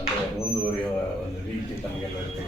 ಅಂದರೆ ಮುಂದುವರಿಯುವ ಒಂದು ರೀತಿ ತಮಗೆಲ್ಲರಿಗೂ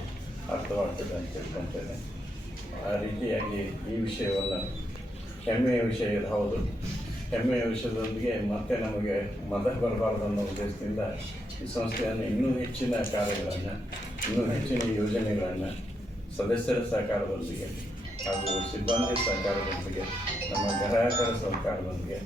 ಅರ್ಥವಾಗ್ತದೆ ಅಂತ ತಿಳ್ಕೊತೇನೆ ಆ ರೀತಿಯಾಗಿ ಈ ವಿಷಯವನ್ನು ಹೆಮ್ಮೆಯ ವಿಷಯ ಇದು, ಹೌದು. ಹೆಮ್ಮೆಯ ವಿಷಯದೊಂದಿಗೆ ಮತ್ತೆ ನಮಗೆ ಮದ ಬರಬಾರ್ದು ಅನ್ನೋ ಉದ್ದೇಶದಿಂದ ಈ ಸಂಸ್ಥೆಯನ್ನು ಇನ್ನೂ ಹೆಚ್ಚಿನ ಕಾರ್ಯಗಳನ್ನು, ಇನ್ನೂ ಹೆಚ್ಚಿನ ಯೋಜನೆಗಳನ್ನು ಸದಸ್ಯರ ಸಹಕಾರದೊಂದಿಗೆ ಹಾಗೂ ಸಿಬ್ಬಂದಿ ಸಹಕಾರದೊಂದಿಗೆ, ನಮ್ಮ ಗ್ರಾಹಕರ ಸಹಕಾರದೊಂದಿಗೆ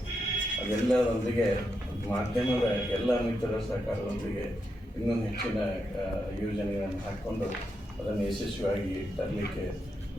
ಅದೆಲ್ಲರೊಂದಿಗೆ ಮಾಧ್ಯಮದ ಎಲ್ಲ ಮಿತ್ರರ ಸಹಕಾರದೊಂದಿಗೆ ಇನ್ನೂ ಹೆಚ್ಚಿನ ಯೋಜನೆಗಳನ್ನು ಹಾಕ್ಕೊಂಡು ಅದನ್ನು ಯಶಸ್ವಿಯಾಗಿ ತರಲಿಕ್ಕೆ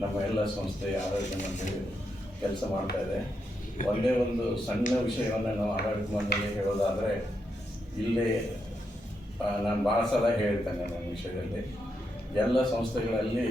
ನಮ್ಮ ಎಲ್ಲ ಸಂಸ್ಥೆಯ ಆರೋಗ್ಯ ಮಂಡಳಿ ಕೆಲಸ ಮಾಡ್ತಾ ಇದೆ. ಒಂದೇ ಒಂದು ಸಣ್ಣ ವಿಷಯವನ್ನು ನಾವು ಆಡಳಿತ ಮಂಡಳಿ ಹೇಳೋದಾದರೆ, ಇಲ್ಲಿ ನಾನು ಭಾಳ ಸಲ ಹೇಳ್ತೇನೆ ನನ್ನ ವಿಷಯದಲ್ಲಿ. ಎಲ್ಲ ಸಂಸ್ಥೆಗಳಲ್ಲಿ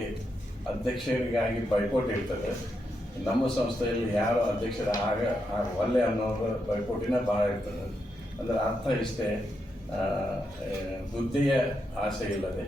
ಅಧ್ಯಕ್ಷರಿಗಾಗಿ ಪೈಪೋಟಿ ಇರ್ತದೆ. ನಮ್ಮ ಸಂಸ್ಥೆಯಲ್ಲಿ ಯಾರು ಅಧ್ಯಕ್ಷರ ಆಗ ಒಲ್ಲೆ ಅನ್ನೋದು ಪೈಪೋಟಿನ ಭಾಳ ಇರ್ತದೆ. ಅಂದರೆ ಅರ್ಥ ಇಷ್ಟೇ. ಬುದ್ಧಿಯ ಆಸೆ ಇಲ್ಲದೆ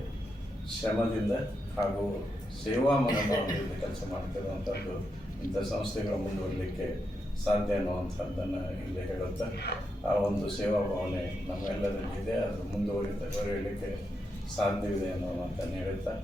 ಶ್ರಮದಿಂದ ಹಾಗೂ ಸೇವಾ ಮನೋಭಾವದಿಂದ ಕೆಲಸ ಮಾಡ್ತಿರುವಂಥದ್ದು ಇಂಥ ಸಂಸ್ಥೆಗಳು ಮುಂದುವರಲಿಕ್ಕೆ ಸಾಧ್ಯ ಅನ್ನುವಂಥದ್ದನ್ನು ಇಲ್ಲಿ ಹೇಳುತ್ತಾ ಆ ಒಂದು ಸೇವಾ ಭಾವನೆ ನಮ್ಮೆಲ್ಲರಲ್ಲಿ ಇದೆ ಅದು ಮುಂದುವರಿತ ಬರೆಯಲಿಕ್ಕೆ ಸಾಧ್ಯವಿದೆ ಅನ್ನೋ ಮಾತನ್ನು ಹೇಳುತ್ತಾ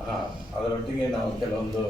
ಹಾಂ ಅದರೊಟ್ಟಿಗೆ ನಾವು ಕೆಲವೊಂದು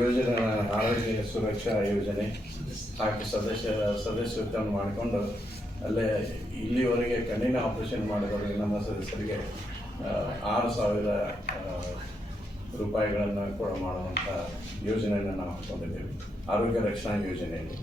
ಯೋಜನೆ ಆರೋಗ್ಯ ಸುರಕ್ಷಾ ಯೋಜನೆ. ಹಾಗೂ ಸದಸ್ಯ, ಸದಸ್ಯತ್ವವನ್ನು ಮಾಡಿಕೊಂಡು ಅಲ್ಲೇ ಇಲ್ಲಿವರೆಗೆ ಕಣ್ಣಿನ ಆಪರೇಷನ್ ಮಾಡಿದವರಿಗೆ ನಮ್ಮ ಸದಸ್ಯರಿಗೆ ಆರು ಸಾವಿರ ರೂಪಾಯಿಗಳನ್ನು ಕೂಡ ಮಾಡುವಂಥ ಯೋಜನೆಯನ್ನು ನಾವು ಹಾಕ್ಕೊಂಡಿದ್ದೇವೆ ಆರೋಗ್ಯ ರಕ್ಷಣಾ ಯೋಜನೆಯಲ್ಲಿ.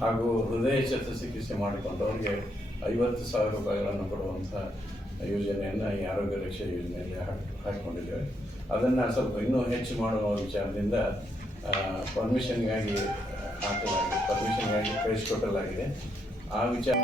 ಹಾಗೂ ಹೃದಯ ಶಸ್ತ್ರಚಿಕಿತ್ಸೆ ಮಾಡಿಕೊಂಡವರಿಗೆ ಐವತ್ತು ಸಾವಿರ ರೂಪಾಯಿಗಳನ್ನು ಕೊಡುವಂಥ ಯೋಜನೆಯನ್ನು ಈ ಆರೋಗ್ಯ ರಕ್ಷಾ ಯೋಜನೆಯಲ್ಲಿ ಹಾಕಿ, ಹಾಕಿಕೊಂಡಿದ್ದೇವೆ. ಅದನ್ನು ಸ್ವಲ್ಪ ಇನ್ನೂ ಹೆಚ್ಚು ಮಾಡುವ ವಿಚಾರದಿಂದ ಪರ್ಮಿಷನ್ಗಾಗಿ ಹಾಕಲಾಗಿದೆ ಪರ್ಮಿಷನ್ಗಾಗಿ ಕಳಿಸಿಕೊಟ್ಟಲಾಗಿದೆ. ಆ ವಿಚಾರ